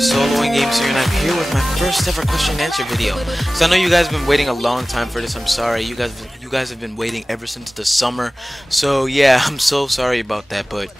Soloin Games here, and I'm here with my first ever question and answer video. So I know you guys have been waiting a long time for this. I'm sorry. You guys, you guys have been waiting ever since the summer. So yeah, I'm so sorry about that. But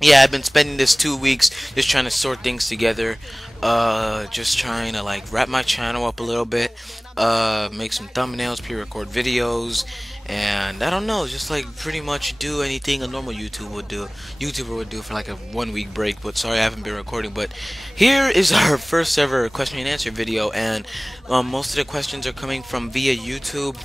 yeah, I've been spending this two weeks just trying to sort things together. Uh, just trying to like wrap my channel up a little bit. Uh, make some thumbnails, pre-record videos, and I don't know, just like pretty much do anything a normal YouTube would do, YouTuber would do for like a one week break. But sorry, I haven't been recording. But here is our first ever question and answer video, and um, most of the questions are coming from via YouTube,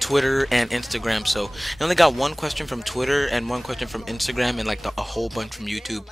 Twitter, and Instagram. So I only got one question from Twitter and one question from Instagram, and like the, a whole bunch from YouTube.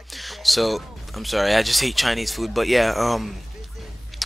So I'm sorry, I just hate Chinese food. But yeah, um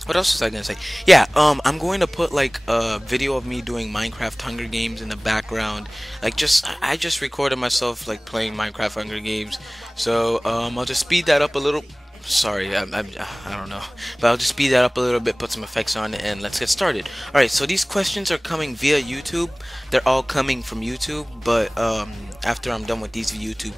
what else was I gonna say? Yeah, um, I'm going to put like a video of me doing Minecraft Hunger Games in the background. Like, just I just recorded myself like playing Minecraft Hunger Games, so um, I'll just speed that up a little sorry, I, I, I don't know. But I'll just speed that up a little bit, put some effects on it, and let's get started. Alright, so these questions are coming via YouTube. They're all coming from YouTube, but um, after I'm done with these YouTube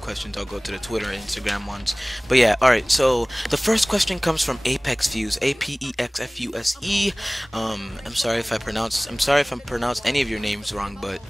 questions, I'll go to the Twitter and Instagram ones. But yeah, alright, so the first question comes from Apex Fuse, A-P-E-X-F-U-S-E. Um, I'm sorry if I pronounce, I'm sorry if I pronounce any of your names wrong, but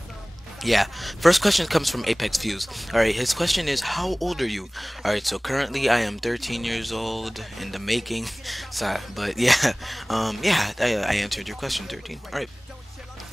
yeah, first question comes from Apex Fuse. Alright, his question is, how old are you? Alright, so currently I am 13 years old in the making. Sorry, but yeah, um, yeah, I, I answered your question, 13. Alright.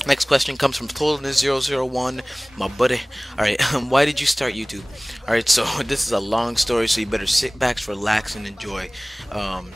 Next question comes from Totalness001, my buddy. Alright, um, why did you start YouTube? Alright, so this is a long story, so you better sit back, relax, and enjoy. Um,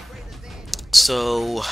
so,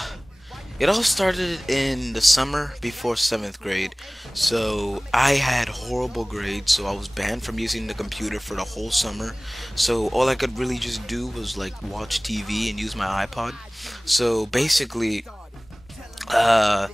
it all started in the summer before 7th grade. So I had horrible grades, so I was banned from using the computer for the whole summer. So all I could really just do was like watch TV and use my iPod. So basically, uh,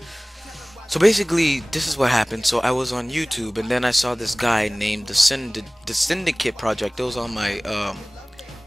so basically, this is what happened. So I was on YouTube, and then I saw this guy named the, the Syndicate Project. It was on my um,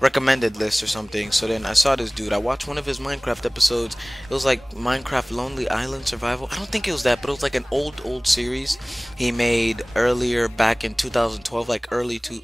recommended list or something. So then I saw this dude. I watched one of his Minecraft episodes. It was like Minecraft Lonely Island Survival. I don't think it was that, but it was like an old, old series he made earlier back in 2012, like early to.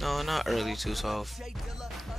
No, not early 2012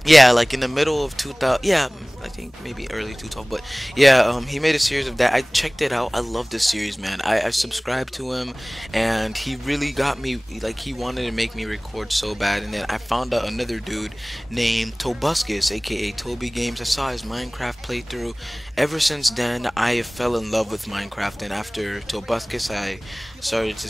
yeah, like in the middle of 2000, yeah, I think maybe early 2012, but yeah, um, he made a series of that. I checked it out. I love this series, man. I, I subscribed to him, and he really got me, like, he wanted to make me record so bad, and then I found out another dude named Tobuscus, aka Toby Games. I saw his Minecraft playthrough. Ever since then, I fell in love with Minecraft, and after Tobuscus, I started to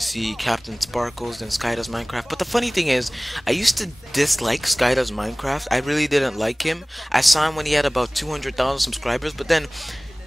see Captain Sparklez and Sky Does Minecraft. But the funny thing is, I used to dislike Sky Does Minecraft. I really didn't like him. I saw him when he had about 200,000 subscribers, but then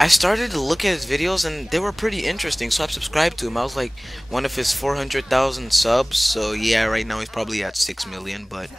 I started to look at his videos and they were pretty interesting, so I subscribed to him. I was like one of his 400,000 subs, so yeah, right now he's probably at 6 million, but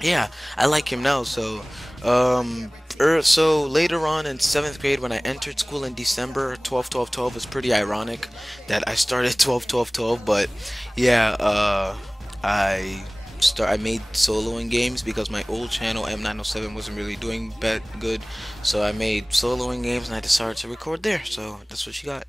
yeah, I like him now, so um er, so later on in 7th grade when I entered school in December 12 12 12 is pretty ironic that I started 12 12 12 but yeah uh I start I made Soloin Games because my old channel M907 wasn't really doing bad good. So I made Soloin Games and I decided to record there. So that's what she got.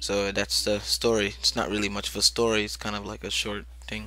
So that's the story. It's not really much of a story. It's kind of like a short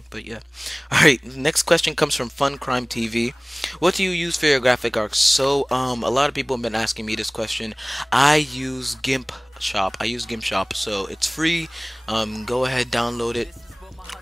but yeah alright next question comes from Fun Crime TV what do you use for your graphic arts? so um a lot of people have been asking me this question I use GIMP shop I use GIMP shop so it's free um go ahead download it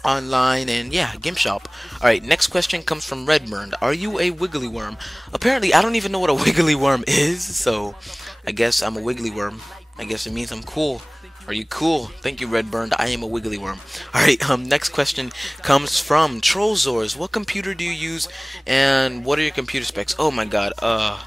online and yeah, GIMP shop. Alright, next question comes from Redburned. Are you a wiggly worm? Apparently, I don't even know what a wiggly worm is, so I guess I'm a wiggly worm. I guess it means I'm cool. Are you cool? Thank you, Redburned. I am a wiggly worm. Alright, um, next question comes from Trollzors. What computer do you use and what are your computer specs? Oh my god, uh...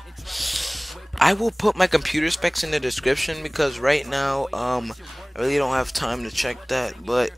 I will put my computer specs in the description because right now, um, I really don't have time to check that, but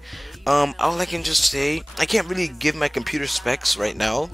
um, all I can just say, I can't really give my computer specs right now.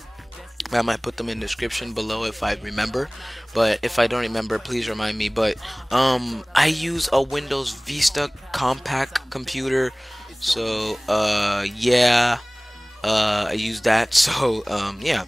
I might put them in the description below if I remember. But if I don't remember, please remind me. But um, I use a Windows Vista Compaq computer. So uh, yeah, uh, I use that. So um, yeah.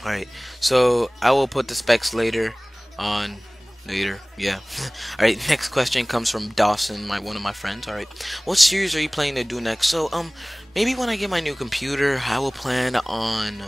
Alright, so I will put the specs later on later. Yeah. Alright, next question comes from Dawson, my one of my friends. Alright. What series are you planning to do next? So, um, maybe when I get my new computer, I will plan on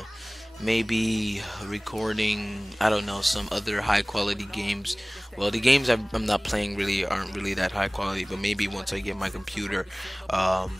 maybe recording, I don't know, some other high quality games. Well, the games I'm, not playing really aren't really that high quality, but maybe once I get my computer, um,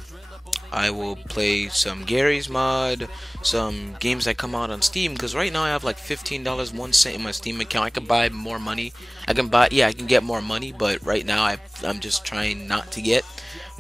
I will play some Garry's Mod, some games that come out on Steam. Because right now I have like fifteen dollars one cent in my Steam account. I can buy more money. I can buy, yeah, I can get more money. But right now I, I'm just trying not to get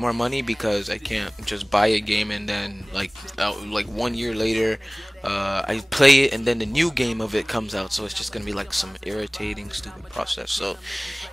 more money because I can't just buy a game and then like like one year later uh, I play it and then the new game of it comes out so it's just gonna be like some irritating stupid process so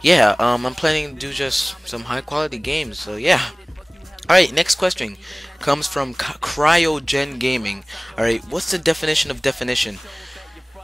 yeah um, I'm planning to do just some high quality games so yeah alright next question comes from Cryogen Gaming alright what's the definition of definition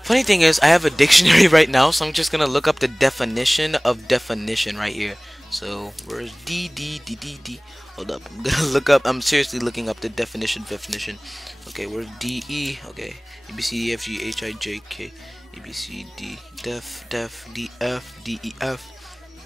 funny thing is I have a dictionary right now so I'm just gonna look up the definition of definition right here so where's D D D D D? Hold up, I'm gonna look up. I'm seriously looking up the definition. Definition. Okay, where's D E? Okay, A B C D F G H I J K A B C D def def D F D E F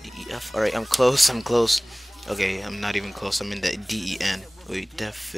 D E F. All right, I'm close. I'm close. Okay, I'm not even close. I'm in the D E N. Wait, def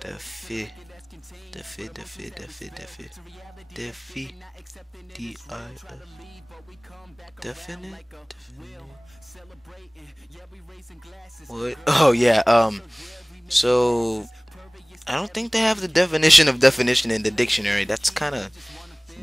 def Defi, defi, defi, defi. Defi. D-I-F. Definite? What? Oh, yeah, um, so, I don't think they have the definition of definition in the dictionary. That's kind of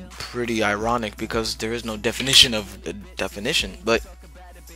pretty ironic because there is no definition of the definition. But,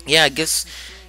yeah, I guess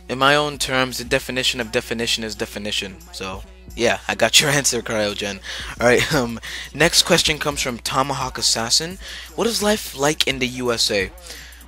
in my own terms, the definition of definition is definition. So, yeah, I got your answer, Cryogen. Alright, um, next question comes from Tomahawk Assassin. What is life like in the USA?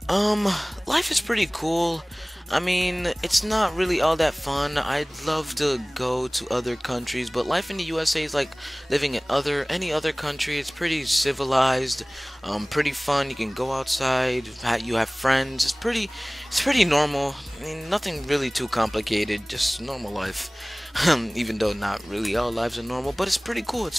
Um, life is pretty cool. I mean, it's not really all that fun. I'd love to go to other countries, but life in the USA is like living in other any other country. It's pretty civilized, um, pretty fun. You can go outside. You have friends. It's pretty, it's pretty normal. I mean, nothing really too complicated. Just normal life. even though not really all lives are normal, but it's pretty cool. It's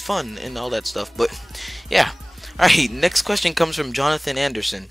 fun and all that stuff. But yeah. All right. Next question comes from Jonathan Anderson.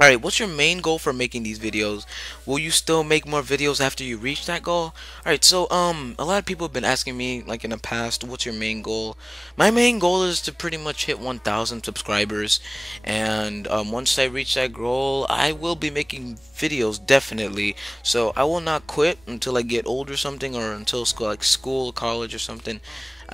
Alright, what's your main goal for making these videos? Will you still make more videos after you reach that goal? Alright, so, um, a lot of people have been asking me, like, in the past, what's your main goal? My main goal is to pretty much hit 1,000 subscribers, and, um, once I reach that goal, I will be making videos, definitely, so I will not quit until I get old or something, or until school, like, school, college, or something.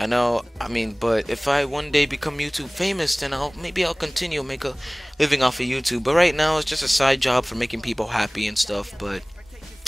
I know, I mean, but if I one day become YouTube famous, then I'll maybe I'll continue make a living off of YouTube. But right now, it's just a side job for making people happy and stuff. But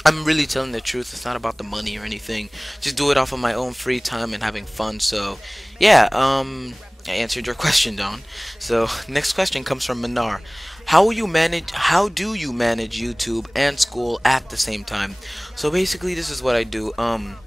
I'm really telling the truth. It's not about the money or anything. Just do it off of my own free time and having fun. So, yeah. Um, I answered your question, Don. So, next question comes from Minar. How you manage? How do you manage YouTube and school at the same time? So basically, this is what I do. Um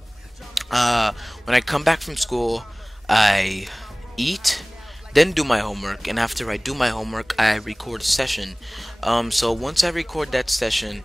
uh, when I come back from school, I eat, then do my homework, and after I do my homework, I record a session. Um, so once I record that session,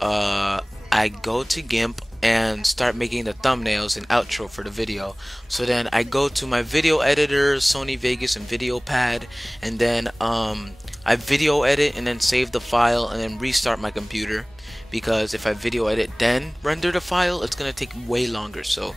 uh, I go to GIMP and start making the thumbnails and outro for the video. So then I go to my video editor, Sony Vegas and VideoPad, and then um, I video edit and then save the file and then restart my computer because if I video edit then render the file it's gonna take way longer. So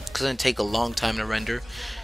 it's gonna take a long time to render.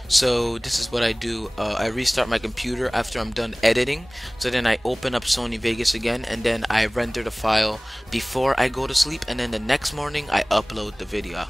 So this is what I do. Uh, I restart my computer after I'm done editing. So then I open up Sony Vegas again and then I render the file before I go to sleep and then the next morning I upload the video.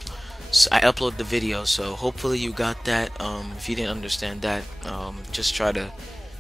So I upload the video. So hopefully you got that. Um, if you didn't understand that um, just try to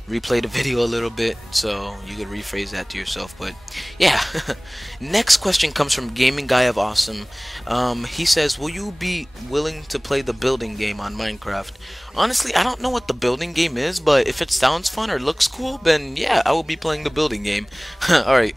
replay the video a little bit so you could rephrase that to yourself but yeah next question comes from gaming guy of awesome um, he says will you be willing to play the building game on minecraft honestly i don't know what the building game is but if it sounds fun or looks cool then yeah i will be playing the building game alright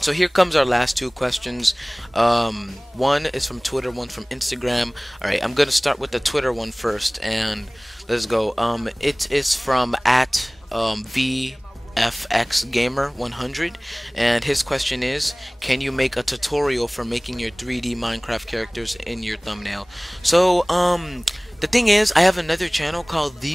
so here comes our last two questions. Um, one is from Twitter, one from Instagram. Alright, I'm going to start with the Twitter one first, and let's go. Um, it is from at um, VFX Gamer 100 and his question is can you make a tutorial for making your 3D Minecraft characters in your thumbnail? So um the thing is I have another channel called The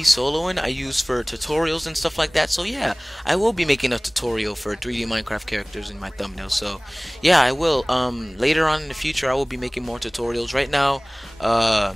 Soloin I use for tutorials and stuff like that so yeah I will be making a tutorial for 3D Minecraft characters in my thumbnail so yeah I will um later on in the future I will be making more tutorials. Right now uh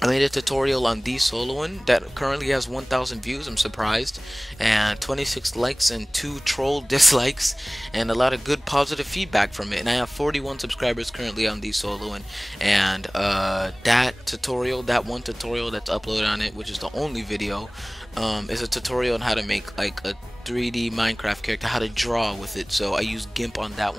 I made a tutorial on the Soloin that currently has 1,000 views. I'm surprised, and 26 likes and two troll dislikes, and a lot of good positive feedback from it. And I have 41 subscribers currently on the Soloin, and uh, that tutorial, that one tutorial that's uploaded on it, which is the only video, um, is a tutorial on how to make like a 3D Minecraft character, how to draw with it. So I use GIMP on that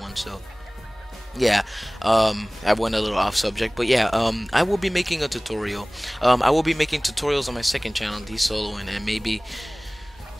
one. So yeah um i went a little off subject but yeah um i will be making a tutorial. Um i will be making tutorials on my second channel d Soloin and maybe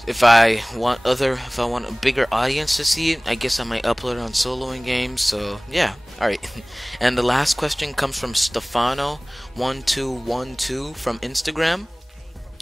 if i want other if i want a bigger audience to see it i guess i might upload it on Soloin Games so yeah all right and the last question comes from stefano 1212 from instagram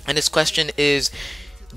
and his question is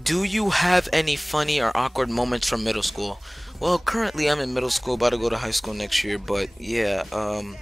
do you have any funny or awkward moments from middle school well, currently I'm in middle school, about to go to high school next year, but yeah, um,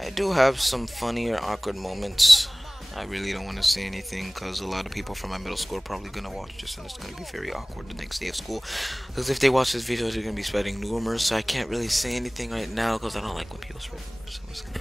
I do have some funny or awkward moments. I really don't want to say anything because a lot of people from my middle school are probably going to watch this and it's going to be very awkward the next day of school. Because if they watch this video, they're going to be spreading rumors, so I can't really say anything right now because I don't like when people spread rumors. So it's going to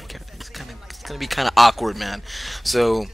be kind of, awkward, man. So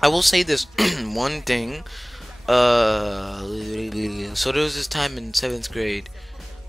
I will say this one thing. Uh, so there was this time in seventh grade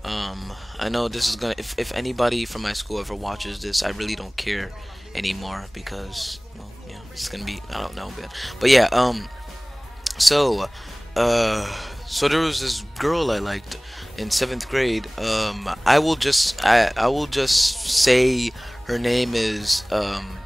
um, I know this is gonna. If if anybody from my school ever watches this, I really don't care anymore because well, yeah, it's gonna be. I don't know, man. But yeah. Um. So, uh, so there was this girl I liked in seventh grade. Um, I will just I I will just say her name is um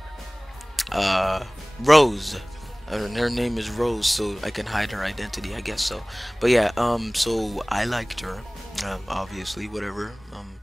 uh Rose. Her name is Rose, so I can hide her identity, I guess so. But yeah, um, so I liked her um, obviously, whatever. Um,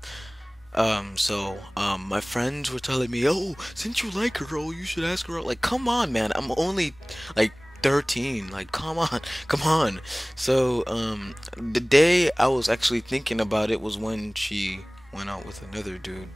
um, so, um, my friends were telling me, oh, since you like her, oh, you should ask her out. Like, come on, man, I'm only, like, 13. Like, come on, come on. So, um, the day I was actually thinking about it was when she went out with another dude.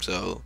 So,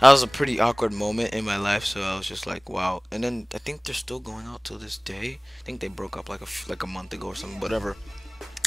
that was a pretty awkward moment in my life. So I was just like, wow. And then I think they're still going out till this day. I think they broke up like a like a month ago or something. Whatever.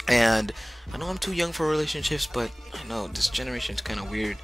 And I know I'm too young for relationships, but I know this generation's kind of weird.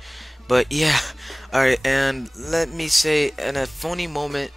But yeah, alright, and let me say, in a funny moment,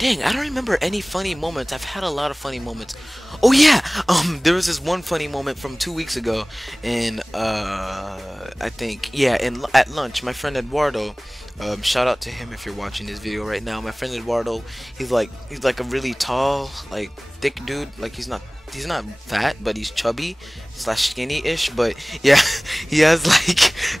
dang, I don't remember any funny moments. I've had a lot of funny moments. Oh yeah, um, there was this one funny moment from two weeks ago, and uh, I think yeah, in at lunch, my friend Eduardo. Um, shout out to him if you're watching this video right now. My friend Eduardo, he's like he's like a really tall, like thick dude. Like he's not he's not fat, but he's chubby slash skinny-ish. But yeah, he has like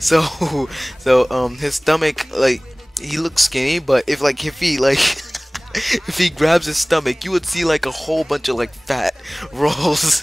so so um his stomach like he looks skinny, but if like if he like if he grabs his stomach, you would see like a whole bunch of like fat rolls.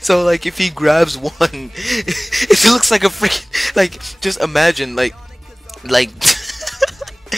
so like if he grabs one, it looks like a freaking like just imagine like like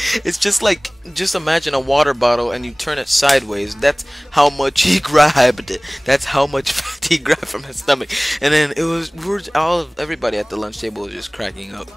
it's just like just imagine a water bottle and you turn it sideways. That's how much he grabbed. It. That's how much fat he grabbed from his stomach. And then it was we were all everybody at the lunch table was just cracking up.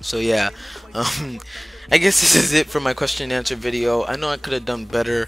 So yeah, um, I guess this is it for my question and answer video. I know I could have done better,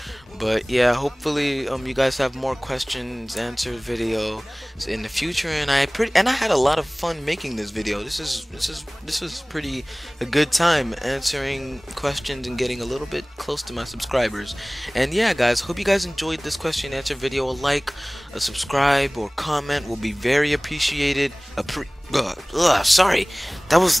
but yeah, hopefully um you guys have more questions answer video in the future. And I pretty and I had a lot of fun making this video. This is this is this was pretty a good time answering questions and getting a little bit close to my subscribers. And yeah, guys, hope you guys enjoyed this question and answer video. A like, a subscribe, or comment will be very appreciated. Appre Ugh, ugh, sorry, that was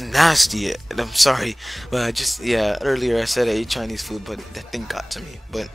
nasty. I'm sorry, but I just yeah. Earlier I said I ate Chinese food, but that thing got to me. But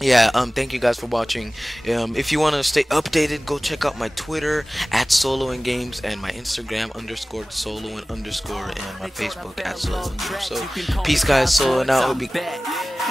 yeah um thank you guys for watching um if you want to stay updated go check out my twitter at Soloin Games and my instagram underscore Soloin underscore and my facebook at Soloin games so peace guys Soloin out will be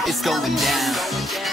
it's going down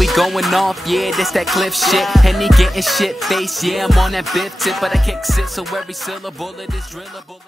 we going off, yeah, that's that cliff shit. And he getting shit face, yeah, I'm on that biff tip, but I kick it, so every syllable it is drillable.